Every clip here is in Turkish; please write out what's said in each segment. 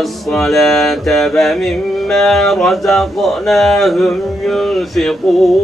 الصلاة ومما رزقناهم ينفقون.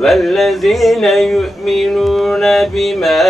والذين يؤمنون بما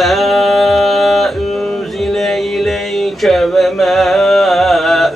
أنزل إليك وما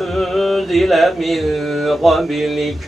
أنزل من قبلك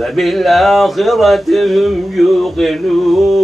وبالآخرة هم يوقنون.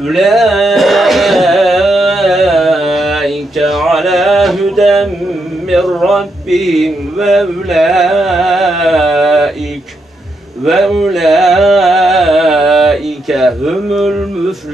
أولئك من ربهم وأولئك وأولئك هم المفلحون.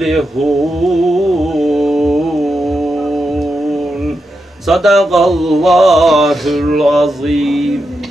صدق الله العظيم.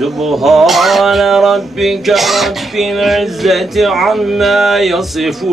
سبحان ربك رب العزة عما يصفون.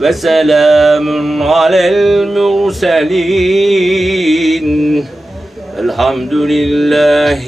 وسلام على المرسلين الحمد لله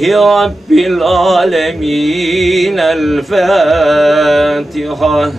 رب العالمين الفاتحة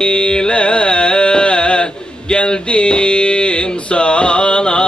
إلى geldim sana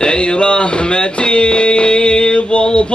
Ey rahmeti bol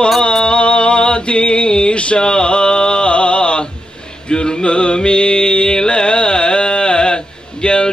padişah Cürmüm ile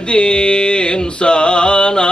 geldim sana.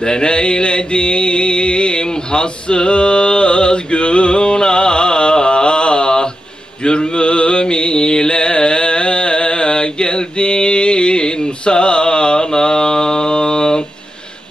Ben eyledim hassız günah. Cürmüm ile geldim sana.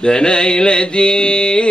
Ben eyledim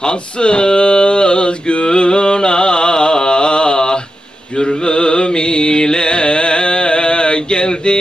hansız günah. Cürmüm ile geldim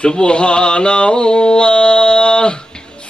Subhanallah,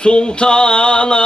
Sultanallah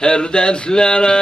Her dertlere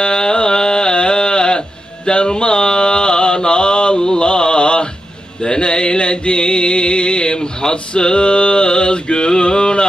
derman Allah. Ben eyledim hassız günah.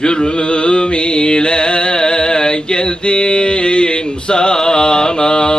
Cürmüm ile geldim sana.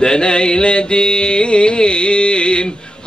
Ben eyledim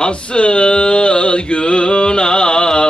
hassız günah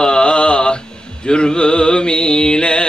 Cürmüm ile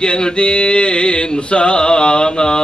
geldim sana.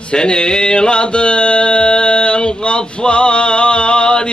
Senin adın gaffar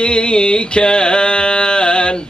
iken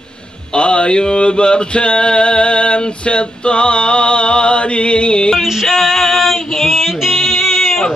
Ayıp örten settar iken. Şehidi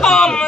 Hamza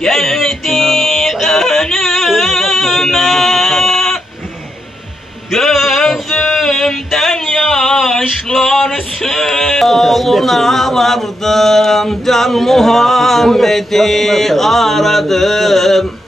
geldi önüme Gözümden yaşlar sürdü Yoluna vardım Can Muhammed'i aradım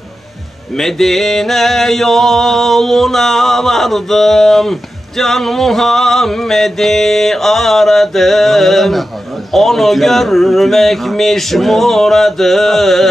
Medine yoluna vardım Can Muhammed'i aradım Onu görmekmiş muradım.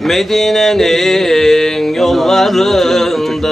Medine'nin yollarında.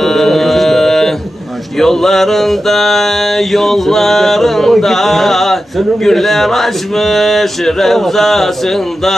Yollarında, yollarında. Güller açmış revzasında.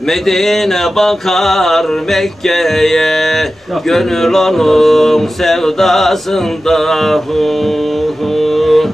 Medine bakar Mekke'ye. Gönül onun sevdasında. Hu hu.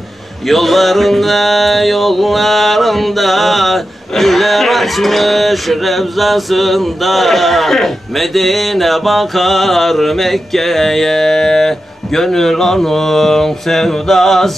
Yollarında, yollarında Açmış revzasında Medine bakar Mekke'ye. Gönül onun sevdasında.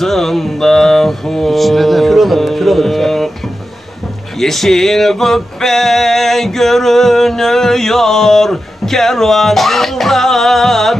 Yeşil kubbe görünüyor Kervanında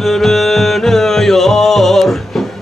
bürünüyor.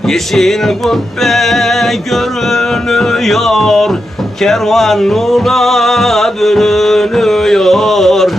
Yeşil kubbe görünüyor Kervan nura bürünüyor.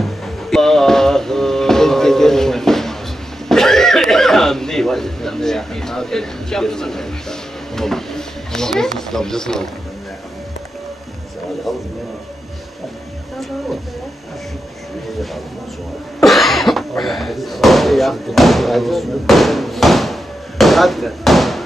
Hadi.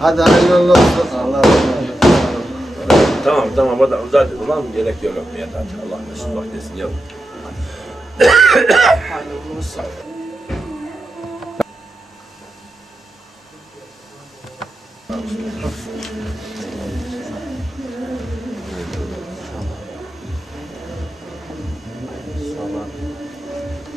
Hadi hayırlı olsun. Allah razı olsun. Tamam tamam o da zaten ulan gerek yok yapmaya zaten Allah mesut bak desin yavrum.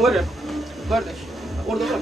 Oraya. Kardeş. Orada bırak.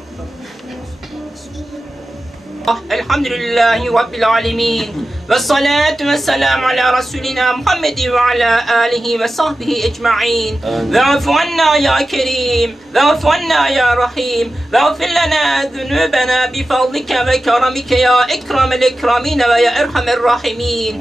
الحمد لله رب العالمين. والصلاة والسلام على رسولنا محمد وعلى آله وصحبه أجمعين. واعف عنا يا كريم. واعف عنا يا رحيم. واغفر لنا ذنوبنا بفضلك وكرمك يا أكرم الأكرمين ويا أرحم الراحمين.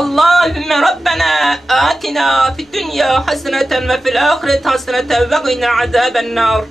اللهم ربنا آتنا في الدنيا حسنة وفي الآخرة حسنة وقنا عذاب النار.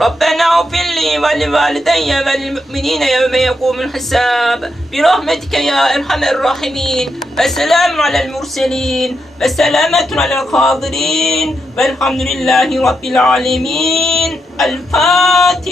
ربنا اغفر لي ولوالدي وللمؤمنين يوم يقوم الحساب برحمتك يا أرحم الراحمين وسلام على المرسلين وسلامة على الحاضرين والحمد لله رب العالمين. الفاتحة